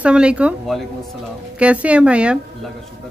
अस्सलाम वालेकुम कैसे हैं भाई आप? अल्लाह का शुक्र।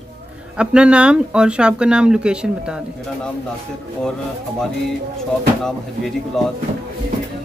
अपना नाम और शॉप का नाम लोकेशन बता दें। मेरा नाम नासिर और हमारी शॉप का नाम हजवेरी क्लॉथ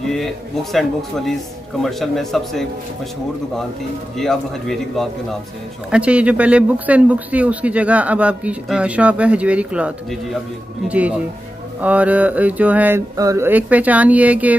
ये बुक्स एंड बुक्स वाली कमर्शियल में सबसे मशहूर दुकान थी। ये अब हजवेरी क्लॉथ के नाम से है शॉप अच्छा ये जो पहले बुक्स एंड बुक्स थी उसकी जगह अब आपकी शॉप है हजवेरी क्लॉथ जी जी अब ये जी जी। और जो है और एक पहचान ये है कि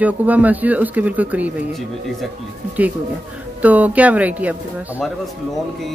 जो कुबा मस्जिद उसके बिल्कुल करीब है ये। एग्जैक्टली ठीक हो गया। तो क्या वैरायटी है आपके पास? हमारे पास लोन की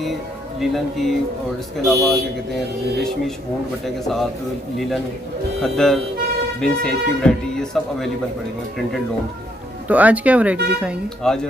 लीलन की और इसके अलावा क्या कहते हैं रेशमी शिफोन दुपट्टे के साथ लीलन खद्दर बिन सेब की वैरायटी ये सब अवेलेबल पड़ेगी प्रिंटेड लोन तो आज क्या वैरायटी दिखाएँगे? आज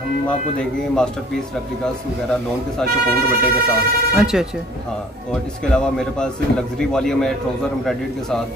हम आपको देंगे मास्टर पीस रेप्लिकास वगैरह लोन के साथ शिफोन दुपट्टे के साथ। अच्छा अच्छा। हाँ और इसके अलावा मेरे पास लग्जरी वॉल्यूम है ट्राउज़र एम्ब्रॉयडेड के साथ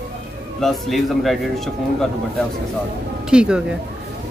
प्लस स्लीव्स एम्ब्रॉयडेड शिफोन का दुपट्टा है उसके साथ। ठीक हो गया।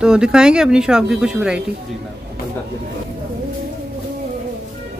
तो दिखाएँगे अपनी शॉप की कुछ वैरायटी जी मैम हूँ।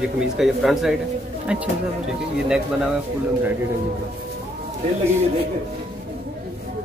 ये कमीज़ का ये फ्रंट साइड है। अच्छा ज़बरदस्त। ठीक है ये नेक बना हुआ है फुल एम्ब्रॉयडेड है ये वाला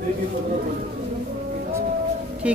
ठीक हो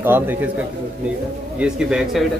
काम गया। देखिए इसका कितना नीट है। ये इसकी बैक साइड है।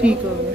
ठीक हो गया।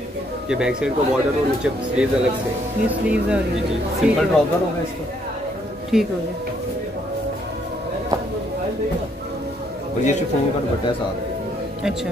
ये बैक साइड का बॉर्डर और नीचे स्लीव्स अलग से। ये स्लीव्स आ रही है सिंपल ट्राउज़र होगा इसका। ठीक हो गया। और ये शिफोन का दुपट्टा है साथ। अच्छा।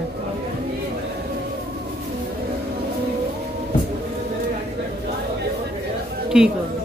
ठीक हो गया।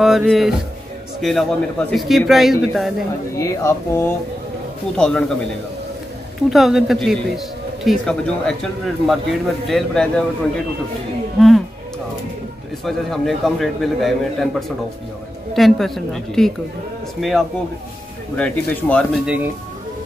और इसके अलावा मेरे पास इसकी प्राइस बता दें। ये आपको टू थाउज़ेंड का मिलेगा। 2000 का थ्री। पीस ठीक। इसका जो एक्चुअल मार्केट में रिटेल प्राइस है वो ट्वेंटी टू फिफ्टी है। हाँ, इस वजह से हमने कम रेट पे लगाए हुए टेन परसेंट ऑफ़ किया हुआ है। Ten percent. ठीक हो इसमें आपको वैरायटी बेशुमार मिल जाएगी।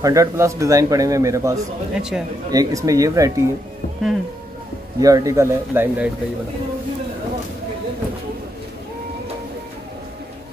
हंड्रेड प्लस डिज़ाइन पड़े हुए हैं मेरे पास। अच्छा। एक इसमें ये वैरायटी है। हम्म। ये आर्टिकल है लाइम लाइट का ये वाला।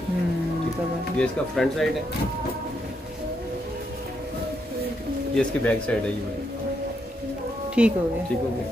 हम्म ये इसका फ्रंट साइड है। ये इसकी बैक साइड है ये ठीक हो गया। ठीक हो गया।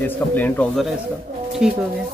ये इसका प्लेन ट्राउज़र है इसका। ठीक हो गया।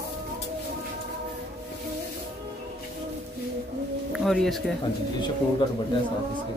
और ये इसके? हाँ जी ये शिफॉन का दुपट्टा है साथ इसके।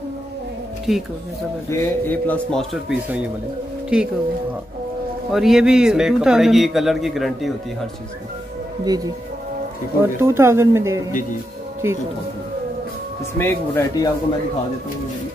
ठीक हो गया ज़बरदस्त। ये ए प्लस मास्टर पीस है ये वाले। ठीक हो गया। हाँ। और ये भी कपड़े की कलर की गारंटी होती है हर चीज़ की। जी जी। और टू थाउज़ेंड में दे रहे जी हैं। जी ठीक हो गया। 2000 इसमें एक वैरायटी आपको मैं दिखा देता हूँ। मेरी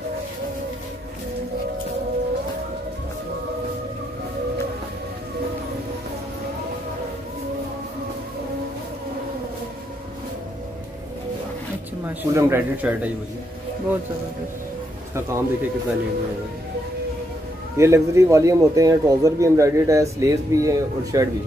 अच्छा फुल एम्ब्रॉयडेड शर्ट है ये बहुत ज़बरदस्त इसका काम देखिए कितना नीट है। ये लग्जरी वॉल्यूम होते हैं ट्राउज़र भी एम्ब्रॉयडेड है स्लीव्स भी है और शर्ट भी।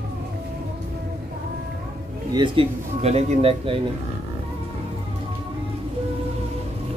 ये इसकी गले की नेक लाइन है।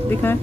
दिखाएँ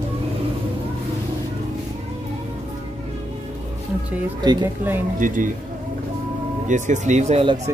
अच्छा ये इसका ठीक है। नेक लाइन है। जी जी। ये इसके स्लीव्स हैं अलग से।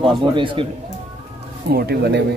बाजुओं पे इसके मोटिव बने हुए।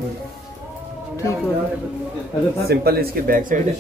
ठीक हो सिंपल इसकी बैक साइड है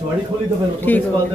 ठीक हो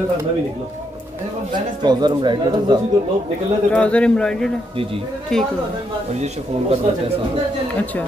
ट्राउज़र एम्ब्रॉयडेड है। ट्राउज़र एम्ब्रॉयडर्ड है। जी जी। ठीक हो और ये शिफॉन है अच्छा।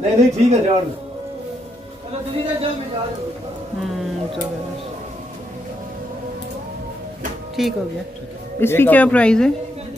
नहीं नहीं ठीक है ठीक हो गया। इसकी क्या प्राइस है?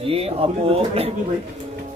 ये आपको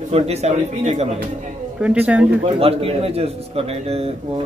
ट्वेंटी सेवन फिफ्टी का मिलेगा। ट्वेंटी सेवन फिफ्टी मार्केट में जो इसका रेट है वो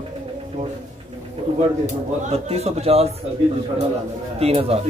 बत्तीस सौ पचास तीन हज़ार।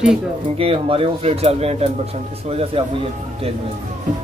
ठीक है क्योंकि हमारे वो रेट चल रहे हैं टेन परसेंट इस वजह से आपको ये डिटेल मिलेगी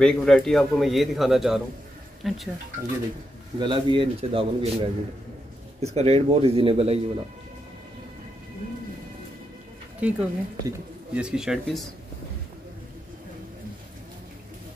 अब एक वैरायटी आपको मैं ये दिखाना चाह रहा हूँ। अच्छा। ये देखिए गला भी है नीचे दामन भी एम्ब्रॉयडरी है। इसका रेट बहुत रिजनेबल है ये वाला। ठीक हो गया। ठीक है ये इसकी शर्ट पीस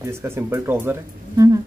ये इसका सिंपल ट्राउज़र है। हम्म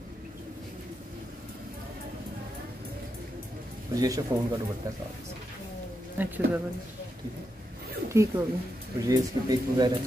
और ये शिफॉन का दुपट्टा है। साथ अच्छा ज़बरदस्त। ठीक है। ठीक हो गया। और ये इसकी पिक वगैरह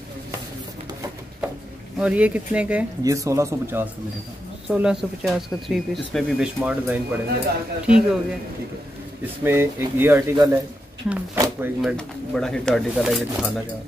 और ये कितने के ये सोलह सौ पचास का मिलेगा सोलह सौ पचास का थ्री पीस इसमें भी बेशुमार डिज़ाइन पड़ेंगे ठीक हो गया। ठीक है। इसमें एक ये आर्टिकल है। हम्म आपको एक मैं बड़ा हिट आर्टिकल है ये दिखाना चाह रहा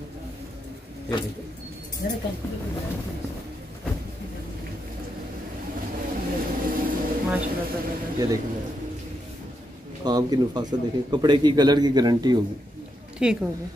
ये देखिए ये देखिए काम की नफासत देखें। कपड़े की कलर की गारंटी होगी। ठीक हो गया।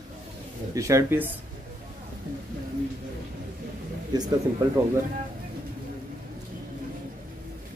ये शर्ट पीस इसका सिंपल ट्राउज़र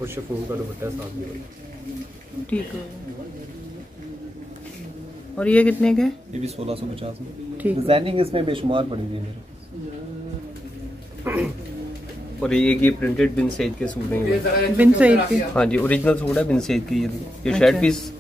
और शिफॉन का दुपट्टा साथ में ठीक हो। और ये कितने के? ये भी सोलह सौ पचास में। ठीक डिज़ाइनिंग इसमें बेशुमार पड़ी हुई है मेरे। और ये एक ये प्रिंटेड बिन सैद के सूट हैं बिन सईद के? हाँ जी ओरिजिनल सूट है बिन सैद की ये ये अच्छा। शर्ट पीस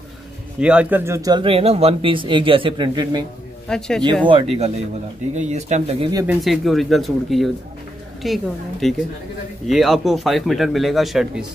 ये आजकल जो चल रहे हैं ना वन पीस एक जैसे प्रिंटेड में। अच्छा ये अच्छा। वो आर्टिकल है ये वाला ठीक है? ये स्टैम्प लगी हुई है बिन सैद के ओरिजिनल सूट की ये। ठीक हो गया। ठीक है? ये आपको फाइव मीटर मिलेगा शर्ट पीस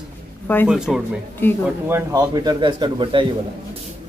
फुल। सूट में। ठीक हो और टू एंड हाफ़ मीटर का इसका दुपट्टा ये वाला।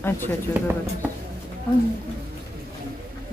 अच्छा अच्छा ज़बरदस्त।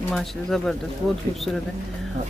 माशा ज़बरदस्त बहुत खूबसूरत है।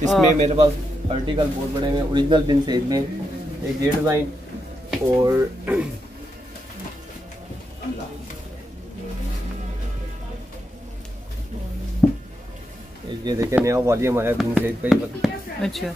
इसमें मेरे पास आर्टिकल बहुत बड़े हैं ओरिजिनल बिन सैद में एक ये डिज़ाइन और ये देखिए नया वॉल्यूम आया बिन का ये अच्छा।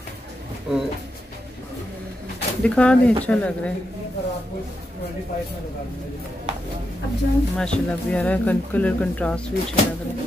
दिखा दे अच्छा लग रहा है। माशाल्लाह प्यारा है कलर कंट्रास्ट भी अच्छा लग रहा है।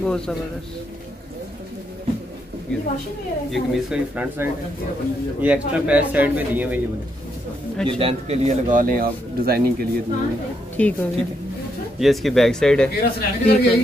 बहुत ज़बरदस्त। ये ये कमीज का ये फ्रंट साइड है। ये एक्स्ट्रा पैच साइड में दिए हुए ये वाले ये अच्छा। लेंथ के लिए लगा लें आप डिज़ाइनिंग के लिए दिए ठीक हो गया। ये इसकी बैक साइड है। ठीक हो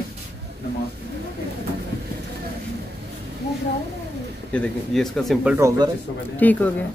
ये देखिए ये इसका सिंपल ट्राउज़र है। ठीक हो गया।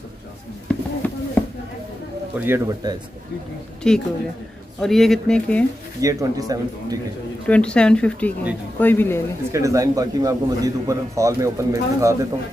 और ये दुपट्टा है इसका। ठीक हो गया। और ये कितने के हैं? ये ट्वेंटी सेवन फिफ्टी के ट्वेंटी सेवन फिफ्टी के। कोई भी ले ले। इसके डिज़ाइन बाकी मैं आपको मजीद ऊपर हॉल में ओपन में दिखा देता हूँ।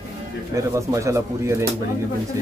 मेरे पास माशाल्लाह पूरी अरेंज पड़ी है से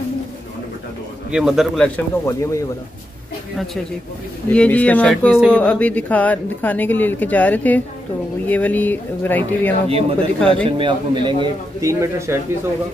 ये मदर कलेक्शन का वॉल्यूम है ये वाला। अच्छा जी। ये जी हम आपको है वाला? अभी दिखा दिखाने के लिए लेके जा रहे थे तो ये वाली वैरायटी भी हम ये आपको दिखा दें। में आपको मिलेंगे। तीन मीटर शर्ट पीस होगा।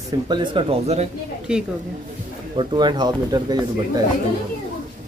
सिंपल इसका ट्राउज़र है। ठीक हो गया। और टू एंड हाफ़ मीटर का ये दुपट्टा है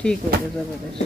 ठीक हो गया ज़बरदस्त।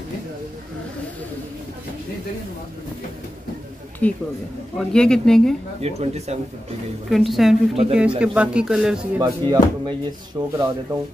ठीक हो गया। और ये कितने के? ये ट्वेंटी सेवन फिफ्टी का ट्वेंटी सेवन फिफ्टी के इसके बाकी। कलर्स ये बाकी आपको मैं ये शो करा देता हूँ।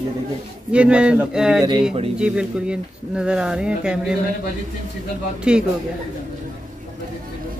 ये देखिए ये मैं माशाल्लाह पूरी arrange पड़ी जी जी बिल्कुल ये नज़र आ रहे हैं कैमरे में। ठीक हो गया।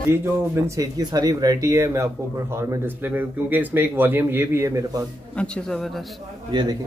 ये जो बिन सेज की सारी वैरायटी है मैं आपको ऊपर हॉल में डिस्प्ले में क्योंकि इसमें एक वॉल्यूम ये भी है मेरे पास। अच्छा ज़बरदस्त। ये देखें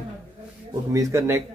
वो कमीज का नेक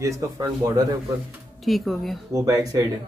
ये इसका फ्रंट बॉर्डर है ऊपर। ठीक हो गया। वो बैक साइड है।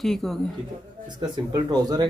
ठीक हो गया। ठीक है इसका सिंपल ट्राउज़र है।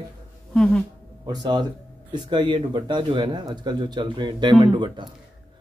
हम्म हम्म। और साथ इसका ये दुपट्टा जो है ना आजकल जो चल रहे हैं डायमंड हम्म। दुपट्टा।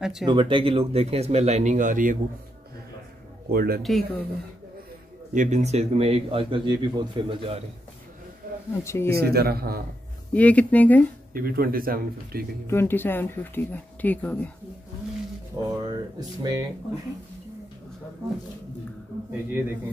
अच्छा। दुपट्टे की लुक देखें इसमें लाइनिंग आ रही है गोल्डन ठीक हो गया। ये बिन सेज में एक आजकल ये भी बहुत फ़ेमस जा रहे हैं। अच्छा ये इसी तरह हाँ। ये कितने के? ये भी ट्वेंटी सेवन फिफ्टी का ट्वेंटी सेवन फिफ्टी का। ठीक हो गया। और इसमें ये देखें।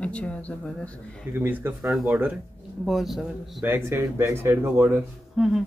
अच्छा ज़बरदस्त। ये कमीज का फ्रंट बॉर्डर है। बहुत ज़बरदस्त। बैक साइड बैक साइड का बॉर्डर हम्म हम्म।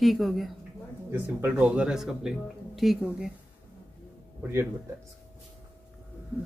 ठीक हो गया। ये सिंपल ट्राउज़र है इसका प्लेन ठीक हो गया। और ये दुपट्टा है इसका।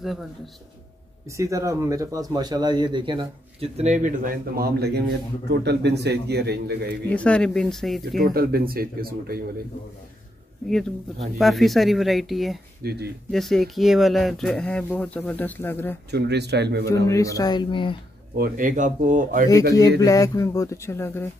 ज़बरदस्त। इसी तरह मेरे पास माशाल्लाह ये देखें ना जितने भी डिज़ाइन तमाम लगे हुए हैं टोटल बिन सेज की रेंज लगाई हुई है। ये सारे बिन सईद के टोटल बिन सेज के सूट है ये वाले। ये तो हाँ काफ़ी सारी वैरायटी है। जी जी। जैसे एक ये वाला है बहुत ज़बरदस्त लग रहा है। चुनरी स्टाइल में बना चुनरी स्टाइल में है। और एक आपको एक आर्टिकल ये ये ब्लैक में बहुत अच्छा लग रहा है।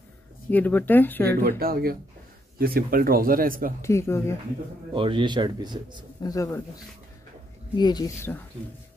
ये दुपट्टा है शर्ट दुपट्टा हो गया। ये सिंपल ट्राउज़र है इसका? ठीक हो गया। और ये शर्ट पीस है ज़बरदस्त। ये तीसरा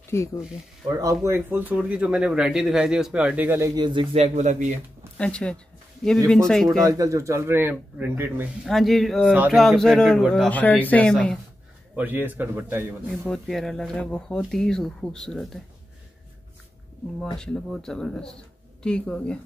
ठीक। हो गया। और आपको एक फुल सूट की जो मैंने वैरायटी दिखाई थी उसमें आर्टिकल है ये जिग जैग वाला भी है। अच्छा अच्छा। ये भी बिन सूट का है। आजकल जो चल रहे हैं प्रिंटेड में। हाँ जी ट्राउज़र और हाँ, शर्ट सेम है। और ये इसका दुपट्टा ये वाला। ये बहुत प्यारा लग रहा है बहुत ही खूबसूरत है। माशाल्लाह बहुत ज़बरदस्त। ठीक हो गया।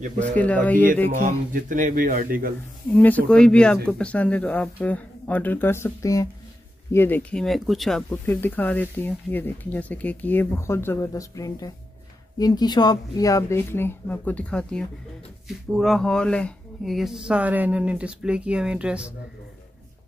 ये इसके अलावा ये ये देखें। जितने भी आर्टिकल इनमें से कोई भी आपको पसंद है तो आप ऑर्डर कर सकते हैं। ये देखिए मैं कुछ आपको फिर दिखा देती हूँ। ये देखिए जैसे कि ये बहुत ज़बरदस्त प्रिंट है। ये इनकी शॉप ये आप देख लें मैं आपको दिखाती हूँ। ये पूरा हॉल है। ये सारे इन्होंने डिस्प्ले किए हुए ड्रेस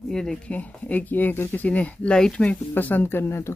ये देखें एक ये अगर किसी ने लाइट में पसंद करना है तो।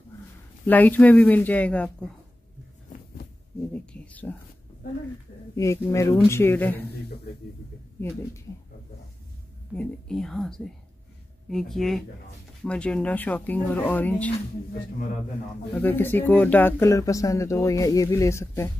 लाइट में भी मिल जाएगा आपको। ये देखिए ये एक मैरून शेड है। ये देखिए। ये यहाँ से। एक ये मजेंडा शॉकिंग और ऑरेंज। अगर किसी को डार्क कलर पसंद है तो वो ये, ये भी ले सकता हैं।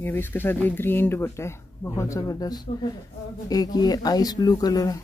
ये भी इसके साथ ये ग्रीन दुपट्टा है। बहुत ज़बरदस्त। एक ये आइस ब्लू कलर है।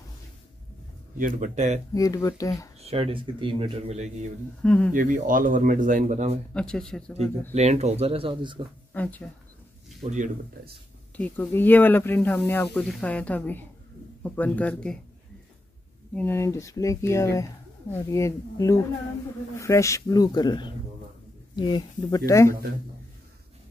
ये दुपट्टा है। ये दुपट्टा है। शर्ट इसकी तीन मीटर मिलेगी ये वाली। हम्म, हम्म। ये भी ऑल ओवर में डिज़ाइन बना हुआ है। अच्छा अच्छा ठीक है। प्लेन ट्राउज़र है साथ इसका। अच्छा। और ये दुपट्टा है इसका। ठीक हो गया ये वाला प्रिंट हमने आपको दिखाया था अभी ओपन करके। इन्होंने डिस्प्ले किया हुआ है और ये ब्लू फ्रेश ब्लू कलर ये दुपट्टा है।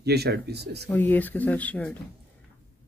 ये शर्ट पीस है और ये इसके साथ शर्ट है।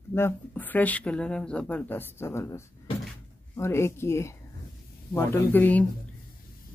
कितना फ्रेश कलर है ज़बरदस्त ज़बरदस्त। और एक ये बॉटल ग्रीन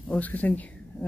और उसके साथ अ,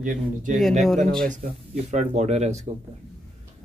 ये है इसका। ये फ्रंट बॉर्डर है इसके ऊपर।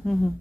हम्म, हम्म।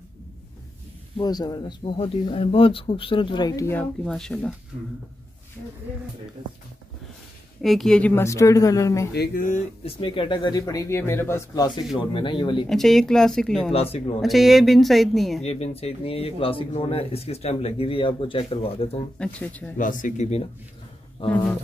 बहुत ज़बरदस्त बहुत ही बहुत खूबसूरत वैरायटी है आपकी माशाल्लाह। एक ये जी मस्टर्ड कलर में। एक इसमें कैटेगरी पड़ी हुई है मेरे पास क्लासिक लोन में ना ये वाली। अच्छा ये क्लासिक लोन classic loan अच्छा ये बिन साइड नहीं है। ये बिन सही नहीं है ये क्लासिक लोन है इसकी स्टैम्प लगी हुई है आपको चेक करवा देता हूँ। अच्छा अच्छा। क्लासिक की भी ना। हम्म,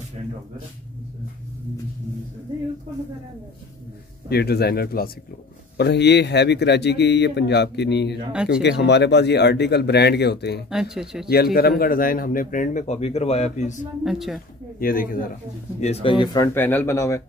ये डिज़ाइनर क्लासिक लोन और ये है भी कराची की ये पंजाब की नहीं है अच्छा, क्योंकि अच्छा। हमारे पास ये आर्टिकल ब्रांड के होते हैं। अच्छा अच्छा अच्छा, ये अलकरम का डिज़ाइन हमने प्रिंट में कॉपी करवाया पीस अच्छा। ये देखिए जरा। ये इसका ये फ्रंट पैनल बना हुआ है।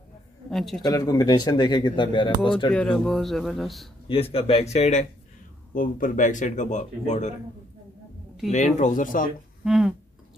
अच्छा कलर कॉम्बिनेशन देखे कितना प्यारा है बहुत प्यारा बहुत ज़बरदस्त। ये इसका बैक साइड है। वो ऊपर बैक साइड का बॉर्डर है। प्लेन ट्राउज़र साहब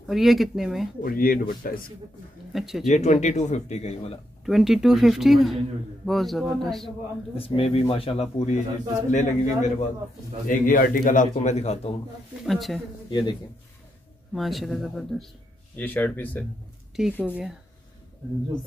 और ये कितने में? और ये दुपट्टा इसका। अच्छा ये ट्वेंटी टू फिफ्टी का ये वाला। Twenty two fifty? बहुत ज़बरदस्त। इसमें भी माशाल्लाह पूरी डिस्प्ले लगी हुई मेरे पास। एक ये आर्टिकल आपको मैं दिखाता हूँ। अच्छा। ये देखिए माशाल्लाह ज़बरदस्त। ये शर्ट पीस है। ठीक हो गया।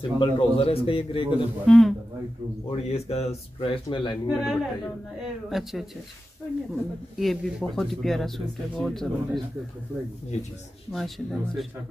सिंपल ट्राउज़र है इसका ये ग्रे कलर। और ये इसका स्ट्रेस में लाइनिंग में दुपट्टा है अच्छा अच्छा अच्छा। हम्म, ये भी बहुत ही प्यारा सूट है बहुत ज़बरदस्त। ये ये चीज़। माशाल्लाह। माशाल्लाह।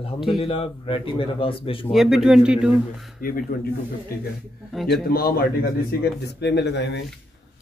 अल्हम्दुलिल्लाह वैरायटी मेरे पास बेशुमार ये भी पड़ी हुई है 22 ये भी ट्वेंटी टू फिफ्टी का है। ये अच्छा। तमाम आर्टिकल इसी के डिस्प्ले में लगाए हुए हैं।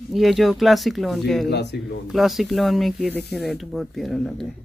ये जो क्लासिक लोन के क्लासिक लोन क्लासिक लोन में ये देखिए रेड बहुत प्यारा लग रहा है।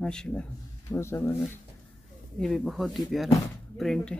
माशाल्लाह बहुत ज़बरदस्त। ये भी बहुत ही प्यारा। प्रिंट है।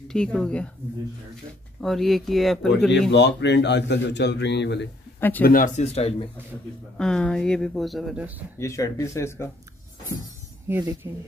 ठीक हो गया। और ये कि एप्पल और ये ब्लॉक प्रिंट आजकल जो चल रही हैं ये वाले अच्छा। बनारसी स्टाइल में। हाँ ये भी बहुत ज़बरदस्त है। ये शर्ट पीस है इसका। ये देखिए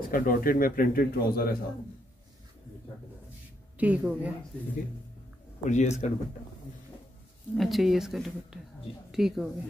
इसका डॉटेड में प्रिंटेड ट्राउज़र है साहब। ठीक हो गया। ठीक है। और ये इसका दुपट्टा। अच्छा ये इसका दुपट्टा। ठीक हो गया।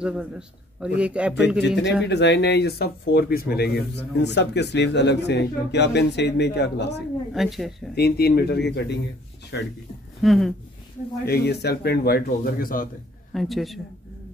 ज़बरदस्त। और ये एक एप्पल ग्रीन जितने भी डिज़ाइन है ये सब फोर पीस मिलेंगे। इन सब के स्लीव्स अलग से हैं क्या बिन सईद में क्या क्लासिक अच्छा अच्छा। तीन तीन मीटर की कटिंग है शर्ट की। हम्म हम्म। एक ये सेल्फ प्रिंट व्हाइट ट्राउज़र के साथ है। अच्छा अच्छा।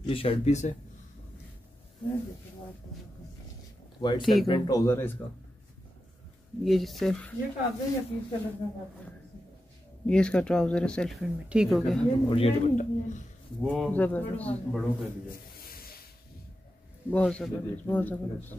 ये शर्ट पीस है। व्हाइट सेल्फ प्रिंट ट्राउज़र है इसका। ये जिससे ये इसका ट्राउज़र है सेल्फ में। ठीक हो गया। और ये दुपट्टा। वो ज़बरदस्त। बड़ों के लिए बहुत ज़बरदस्त बहुत ज़बरदस्त।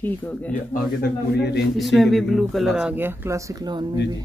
ठीक हो ये गया आगे तक पूरी रेंज इसमें भी ब्लू कलर आ गया क्लासिक लोन में भी।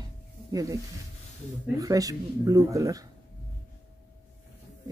ये देखिए फ्रेश ब्लू कलर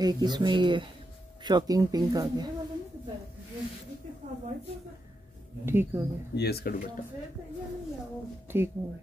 एक इसमें ये शॉकिंग पिंक आ गया। ठीक हो गया। ये इसका दुपट्टा। ठीक हो गया।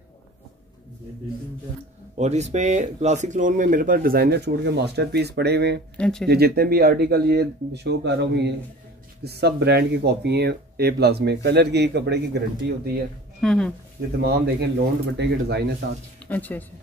और इसमें क्लासिक लोन में मेरे पास डिज़ाइनर सूट के मास्टर पीस पड़े हुए हैं। अच्छा ये जितने भी आर्टिकल ये शो कर रहा हूँ ये सब ब्रांड की कॉपी है ए प्लस में। कलर की कपड़े की गारंटी होती है। हम्म हम्म। ये तमाम देखें लोन दुपट्टे के डिज़ाइन है साथ। अच्छा अच्छा।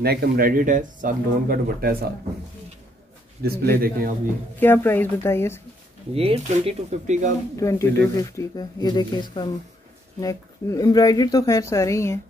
नेक एम्ब्रॉयडेड है साथ लोन का दुपट्टा है साथ। डिस्प्ले देखें आप ये। क्या प्राइस बताइए ये ट्वेंटी टू फिफ्टी का ट्वेंटी टू फिफ्टी का। ये देखिए इसका नेक एम्ब्रॉयडरी तो खैर सारे ही हैं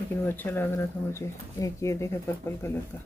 लेकिन वो अच्छा लग रहा था मुझे। एक ये देखे पर्पल कलर का।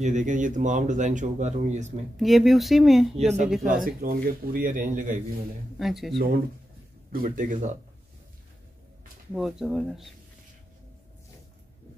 ये देखें ये तमाम डिज़ाइन शो कर रहा हूँ ये इसमें। ये भी उसी में है ये जो सब है? क्लासिक लोन के पूरी रेंज लगाई हुई मैंने। अच्छा अच्छा। लोन दुपट्टे के साथ। बहुत ज़बरदस्त।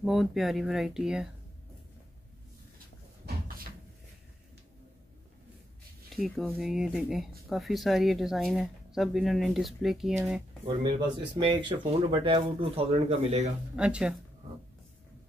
बहुत प्यारी वैरायटी है। ठीक हो गया ये देखें काफ़ी सारी ये डिज़ाइन है सब इन्होंने डिस्प्ले किए हुए और मेरे पास इसमें एक शिफोन दुपट्टा है वो टू थाउज़ेंड का मिलेगा। अच्छा।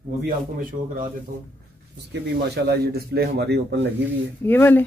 वो भी आपको मैं शो करा देता हूँ। उसके भी माशाल्लाह ये डिस्प्ले हमारी ओपन लगी हुई है। ये वाले?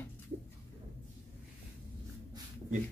ये।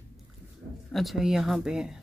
अच्छा यहाँ पे है।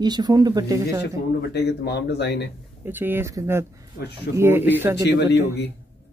ये शिफोन दुपट्टे के साथ है। शिफॉन दुपट्टे के तमाम डिज़ाइन है। अच्छा ये इसके साथ। ये इस अच्छी वाली होगी।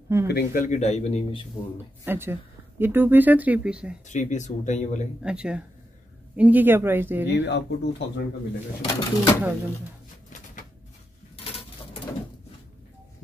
हम्म। क्रिंकल की डाई बनी हुई शिफॉन में। अच्छा ये टू पीस है थ्री पीस है? थ्री पीस सूट है ये वाले। अच्छा इनकी क्या प्राइस दे रहे ये आपको टू थाउज़ेंड का मिलेगा। Two thousand. का।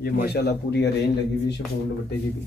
ये माशाल्लाह पूरी अरेंज लगी हुई है शिफॉन दुपट्टे की भी।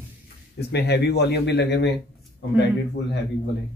इसमें हैवी वॉल्यूम भी लगे हुए एम्ब्रॉयडर्ड फुल हैवी वाले।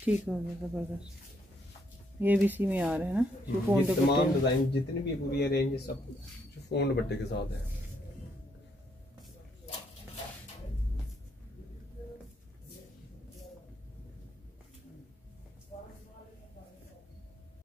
ठीक हो गया ज़बरदस्त। ये भी इसी में आ रहा है ना शिफॉन दुपट्टे तमाम डिज़ाइन जितने भी पूरी अरेंज है सब शिफॉन दुपट्टे के साथ है।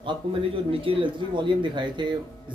आपको मैंने जो नीचे लग्जरी वॉल्यूम दिखाए थे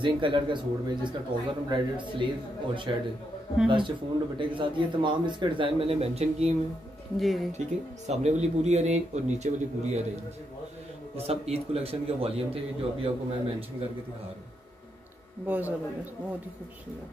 जिंक कलर का सूट में जिसका ट्राउज़र एम्ब्रॉयडर्ड स्लीव और शर्ट प्लस शिफॉन दुपट्टे के साथ ये तमाम इसके डिज़ाइन मैंने मेंशन किए हुए हैं। जी। ठीक है? सामने वाली पूरी अरेंज और नीचे वाली पूरी अरेंज ये सब ईद कलेक्शन के वॉल्यूम थे जो अभी आपको मैं मेंशन करके दिखा रहा हूँ। बहुत ज़बरदस्त बहुत ही खूबसूरत।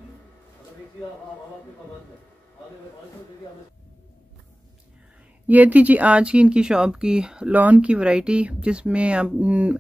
ये थी जी आज की इनकी शॉप की लॉन की वैरायटी जिसमें आप,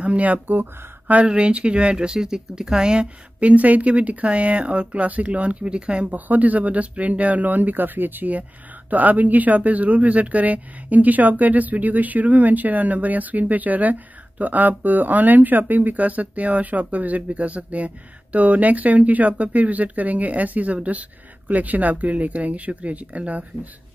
हमने आपको हर रेंज के जो है ड्रेसेस दिख, दिखाए हैं पिन साइड के भी दिखाए हैं और क्लासिक लॉन के भी दिखाए हैं बहुत ही ज़बरदस्त प्रिंट है और लॉन भी काफ़ी अच्छी है। तो आप इनकी शॉप पे ज़रूर विज़िट करें। इनकी शॉप का एड्रेस वीडियो के शुरू में मेंशन और नंबर या स्क्रीन पे चल रहा है। तो आप ऑनलाइन शॉपिंग भी कर सकते हैं और शॉप का विज़िट भी कर सकते हैं। तो नेक्स्ट टाइम इनकी शॉप का फिर विज़िट करेंगे। ऐसी ज़बरदस्त कलेक्शन आपके लिए लेकर आएँगे। शुक्रिया जी। अल्लाह हाफिज़।